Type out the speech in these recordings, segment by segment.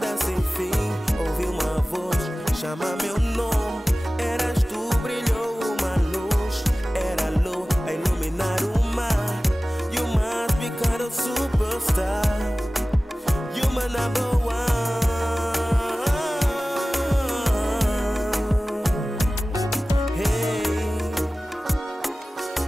sem fim, ouvi uma voz, chama meu nome. Eras tu, brilhou uma luz, era lua a iluminar o mar. You must ficar a superstar. You my number one. Hey.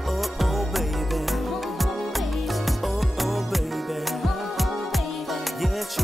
Oh, oh, baby. Oh, oh, baby. Oh, oh, oh, yes,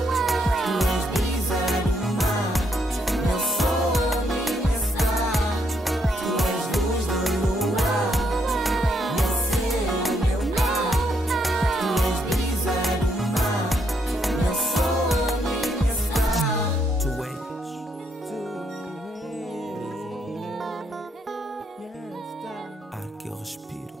que eu respiro.